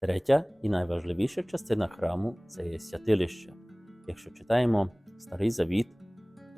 Третя і найважливіша частина храму це є святилище. Якщо читаємо Старий Завіт,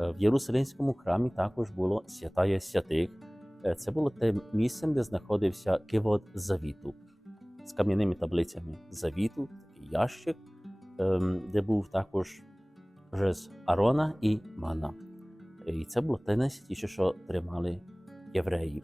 е, в Єрусалимському храмі також було святає святих. Е, Це було те місце, де знаходився кивот завіту з кам'яними таблицями завіту, такий ящик, ем, де був також жез Арона і Мана. І це було те найсвятіше, що тримали євреї.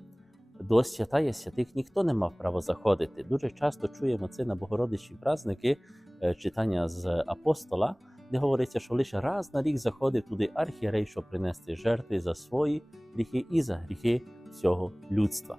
До святая святих ніхто не мав права заходити. Дуже часто чуємо це на богородичні праздники, е, читання з апостола, де говориться, що лише раз на рік заходив туди архієрей, щоб принести жертви за свої гріхи і за гріхи всього людства.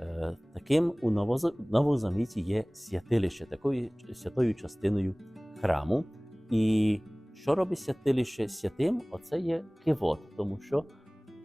Е, Таким у Новоза- Новозаміті є святилище, такою святою частиною храму. І що робить святилище святим? Оце є кивот, тому що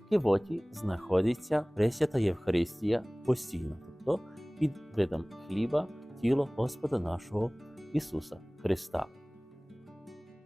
кивоті знаходиться Пресвята Євхаристія постійно, тобто під видом хліба, тіло Господа нашого Ісуса Христа.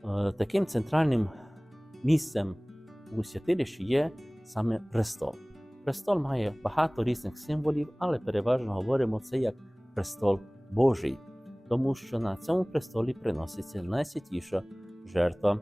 Е, Таким центральним місцем у святилищі є саме престол. Престол має багато різних символів, але переважно говоримо це як престол Божий, тому що на цьому престолі приноситься найсвятіша жертва,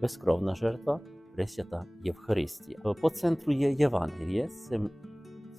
безкровна жертва, Пресвята Євхаристія. По центру є Євангеліє,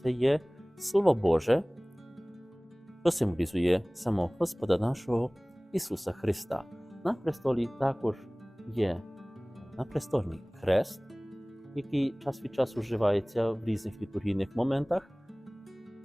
це, є Слово Боже, що символізує самого Господа нашого Ісуса Христа. На престолі також є на престольний хрест, який час від часу вживається в різних літургійних моментах.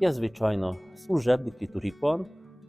Є, звичайно, служебник літургікон,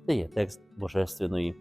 де є текст божественної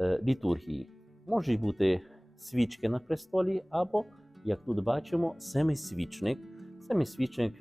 е, літургії. Можуть бути свічки на престолі, або, як тут бачимо, семисвічник. Семисвічник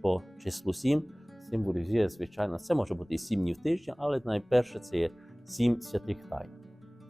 по числу сім символізує, звичайно, це може бути і сім днів тижня, але найперше це є сім святих тайн.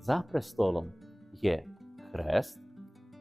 За престолом є хрест,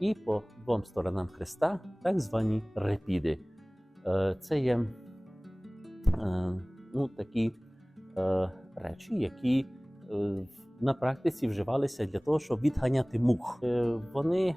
і по двом сторонам хреста так звані репіди. Е, Це є е, ну, такі е, речі, які на практиці вживалися для того, щоб відганяти мух. Вони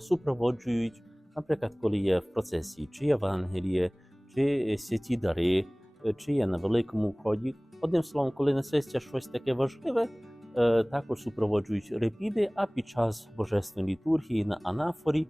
супроводжують, наприклад, коли є в процесі чи Євангеліє, чи святі дари, е, чи є на великому вході. Одним словом, коли несеться щось таке важливе, е, також супроводжують репіди, а під час божественної літургії на анафорі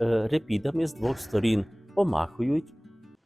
е, репідами з двох сторін помахують.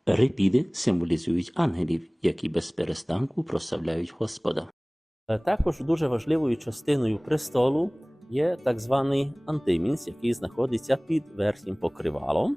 Репіди символізують ангелів, які без перестанку прославляють Господа. Е, Також дуже важливою частиною престолу є так званий антимінс, який знаходиться під верхнім покривалом.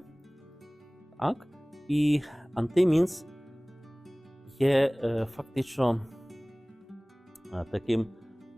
Так? І антимінс є е, фактично е, таким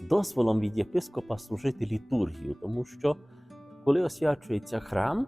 дозволом від єпископа служити літургію, тому що коли освячується храм,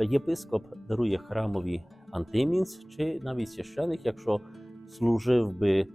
єпископ дарує храмові антимінс, чи навіть священик, якщо служив би е,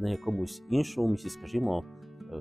на якомусь іншому місці, скажімо, е,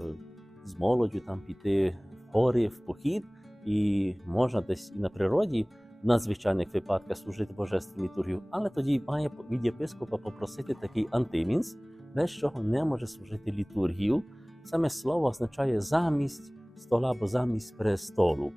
з молоддю там піти в гори, в похід, і можна десь і на природі в надзвичайних випадках служити божественну літургію, але тоді має від єпископа попросити такий антимінс, без чого не може служити літургію. Саме слово означає замість стола або замість престолу.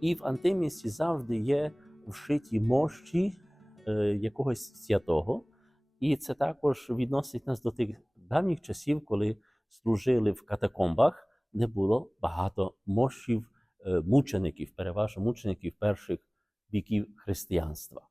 І в антимісі завжди є вшиті мощі е, якогось святого. І це також відносить нас до тих давніх часів, коли служили в катакомбах, де було багато мощів е, мучеників, переважно мучеників перших віків християнства.